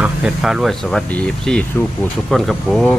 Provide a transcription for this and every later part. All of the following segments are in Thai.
เอาเพชรพารวยสวัสดีพี่สู้ผู้สุขคนกับผม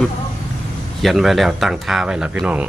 เขียนไว้แล้วตั้งท่าไว้แล้วพี่น้อง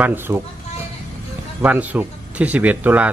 วันศุกร์วันศุกร์ที่11ตุลา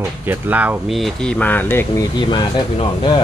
2567ลาวมีที่มาเลขมีที่มาได้พี่น้องเด้อ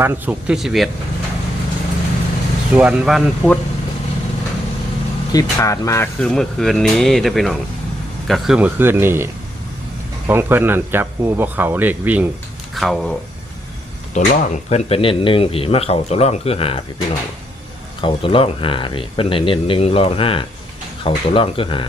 วันศุกร์ที่11ส่วนวันพุธที่ผ่านมาคือเมื่อคืนนี้ได้พี่น้องก็คือเมื่อคืนนี้ของเพื่อนนั่นจับคู่บ่เขาเลขวิ่ง เข่าตัวร่องเพื่อนเป็นเน้นหนึ่งพี่มาเข่าตัวร่องคือหาพี่พี่น้องเข่าตัวร่องหาพี่เพื่อนให้เน้นหนึ่งรองห้าเข่าตัวร่องคือหา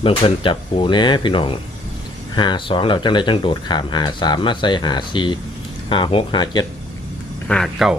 เมื่อเพื่อนจับคู่แน่พี่น้องหาสองเราจังไดจังโดดขามหาสามมาใส่หาสี่หาหกหาเจ็ดหาเก้า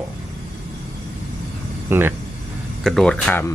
เนี่ยกระโดดขาม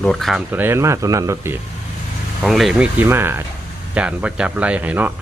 โดดขามตัวไหนมาตัวนั้นรถติของเหลขมีกี่มาจานว่าจับไรให้เนาะ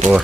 โอ้ย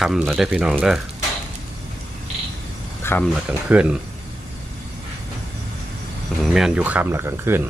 คำเรอได้พี่น้องเด้อคำหรอกลางคืนแม่นอยู่คำหรอกลางคืน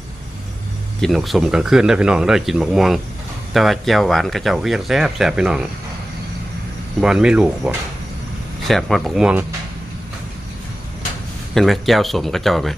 กินหนกสมกลางคืนได้พี่น้องได้กินหมกม่วง แต่ว่าแก้วหวานกระเจ้าคือยังแซ่บแซ่บพี่น้องบอลไม่ลูกบ่แซ่บหอดหมกม่วง เห็นไหมแก้วสมกระเจ้าไหม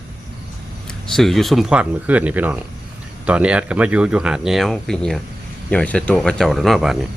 สื่ออยู่ซุ่มพอดมื่อคืนนี่พี่น้อง ตอนนี้แอดก็มาอยู่อยู่หาดแง้วพี่เฮียหน่อยใส่โตะกระเจ้าแล้วนาะบาดนี้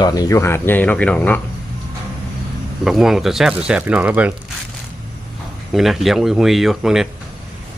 ตอนนี้อยู่หาดใหญ่เนาะพี่น้องเนาะบักม่วงแต่แซ่บแต่แซ่บพี่น้องก็เบิ่งนี่นะเลี้ยงอุยหุยอยู่บางเนี่ย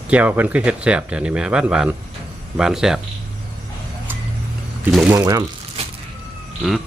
แก้วเพิ่นคือเฮ็ดแซ่บแต่นี่แหม่หวานหวานหวานแซ่บกินบักม่วงไปน้ำอืม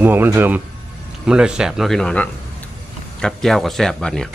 กม่วงมันเฮิมมันเลยแซ่บเนาะพี่น้องเนาะ กับแก้วกับแซบบ้านเนี่ย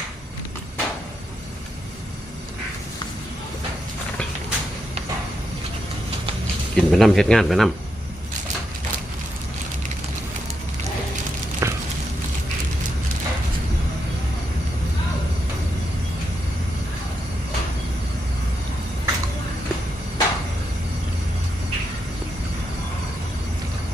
กินไปน้ำเฮ็ดงานไปน้ำ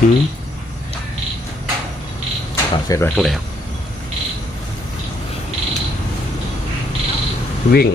หืมปากเสร็จไว้ข้างแล้ววิ่ง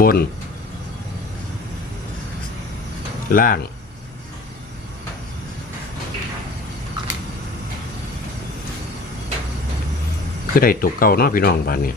บน ล่าง คือได้ตัวเก่าเนาะพี่น้องบ้านนี้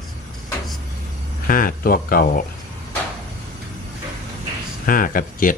ห้าตัวเก่าห้ากับเจ็ด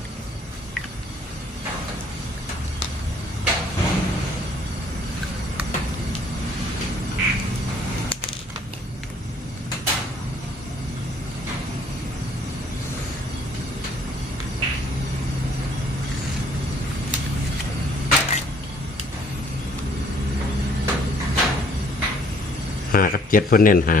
ากับเจ็ดเพื่อนเน้นห้า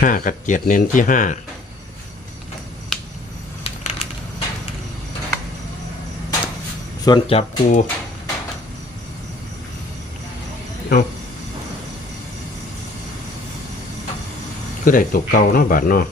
ห้ากับเจ็ดเน้นที่ห้าส่วนจับกูเอาคือได้ตัวเก่าเนาะบาทเนาะ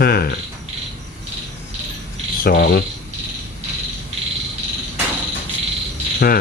ห้าสองห้า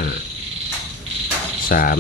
สาม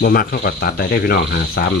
บ่มักเขาก็ตัดได้ได้พี่น้องหาสาม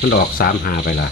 มันออกสามหาไปละ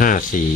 ห้าสี่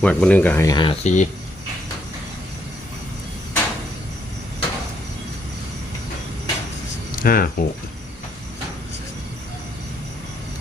หวดมันหนึ่งก็ให้หาสี่ห้าหก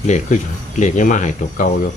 เหล็กคือเหล็กยังมาให้ตัวเก่าอยู่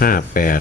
ห้าแปด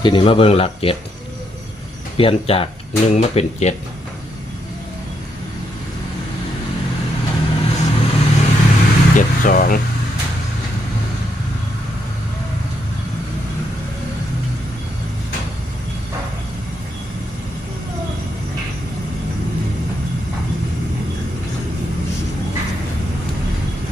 ทีนี้มาเบิ่งหลักเจ็ดเปลี่ยนจากหนึ่งมาเป็นเจ็ดเจ็ดสอง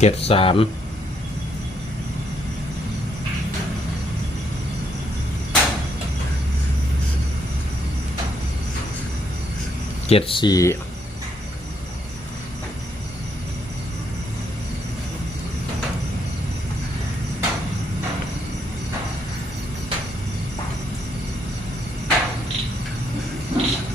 เจ็ดสามเจ็ดสี่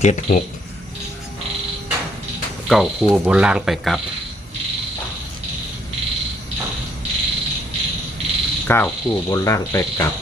เจ็ดหกเก้าคู่บนล่างไปกลับ เก้าคู่บนล่างไปกลับ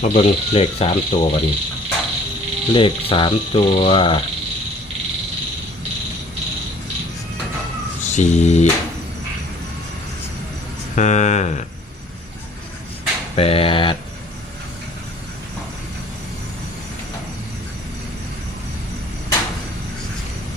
มาเบิ่งเลขสามตัววันนี้ เลขสามตัวสี่ห้าแปด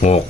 หก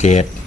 เจ็ด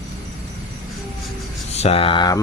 สาม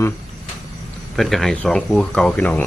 เพื่อนก็ให้สองคู่เก่าพี่น้อง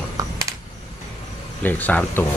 เลขสามตัว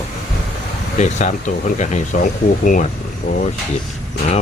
เลขสามตัวเพิ่นก็ให้สองคู่หวด โอ้ชิดเอา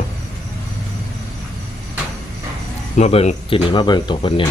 มาเบิ่งทีนี้มาเบิ่งตัวเพิ่นเนี่ย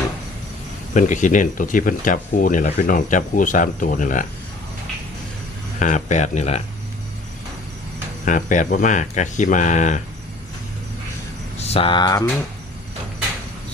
เพิ่นก็คิดเน้นตัวที่เพิ่นจับคู่นี่แหละพี่น้องจับคู่สามตัวนี่แหละห้าแปดนี่แหละห้าแปดบ่มากก็ขี่มาสาม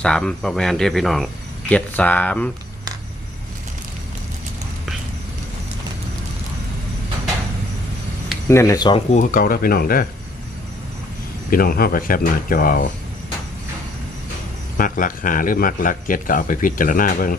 สามประมาณเดียพี่น้อง เจ็ดสามเน้นในสองคู่คือเก่าแล้วพี่น้องเด้อพี่น้องเข้ากับแคปหน้าจอเอามักหลักหาหรือมักหลักเก็ดก็เอาไปพิจารณาเบิ่ง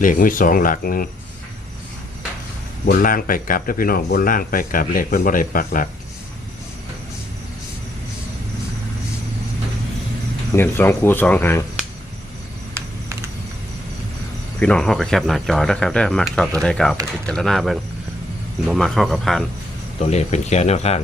เลขมีสองหลักหนึ่งบนล่างไปกลับเด้อพี่น้องบนล่างไปกลับเลขเป็นบ่ได้ปักหลักเน้นสองคู่สองหาง พี่น้องเข้ากับแคปหน้าจอนะครับได้มักชอบตัวใดก็เอาไปพิจารณาเบิ่งหนูมาเข้ากับพันตัวเลขเป็นแค่แนวทาง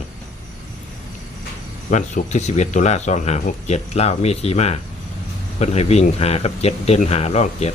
วันศุกร์ที่สิบเอ็ดตุลาสองหาหกเจ็ดเล่ามีทีมาเพิ่นให้วิ่งหากับเจ็ดเด่นหาร่องเจ็ด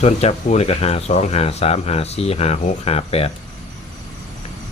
ส่วนจับคู่นี่ก็หาสองหาสามหาสี่หาหกหาแปด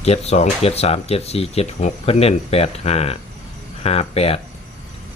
เจ็ดสองเจ็ดสามเจ็ดสี่เจ็ดหกเพิ่นเน้นแปดหาหาแปด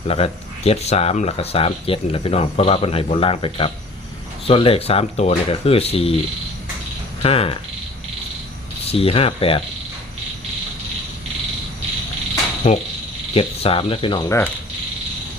แล้วก็เจ็ดสามแล้วก็สามเจ็ดนี่แหละพี่น้องเพราะว่าเพิ่นให้บนล่างไปกับ ส่วนเลขสามตัวนี่ก็คือสี่ห้าสี่ห้าแปดหกเจ็ดสามนะพี่น้องเด้อ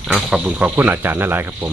เอาขอบคุณขอบคุณอาจารย์นั่นหลายครับผม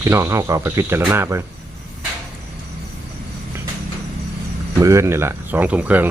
พี่น้องเข้าก็เอาไปพิจารณาเบิ่งมืออื่นนี่แหละสองทุ่มเครื่อง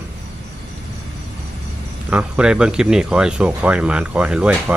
เอาผู้ใดเบิ่งคลิปนี้ขอให้โชคขอให้หมานขอให้รวยขอ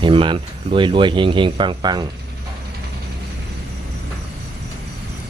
ให้หมานรวยรวยเฮงเฮงปังปัง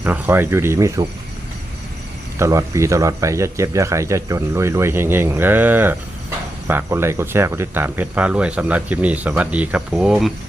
เอาขอยอยู่ดีไม่สุขตลอดปีตลอดไปอย่าเจ็บอย่าไข้อย่าจนรวยรวยเฮงเฮงเออฝากกดไลค์กดแชร์กดติดตามเพจฟ้ารวยสำหรับคลิปนี้สวัสดีครับผม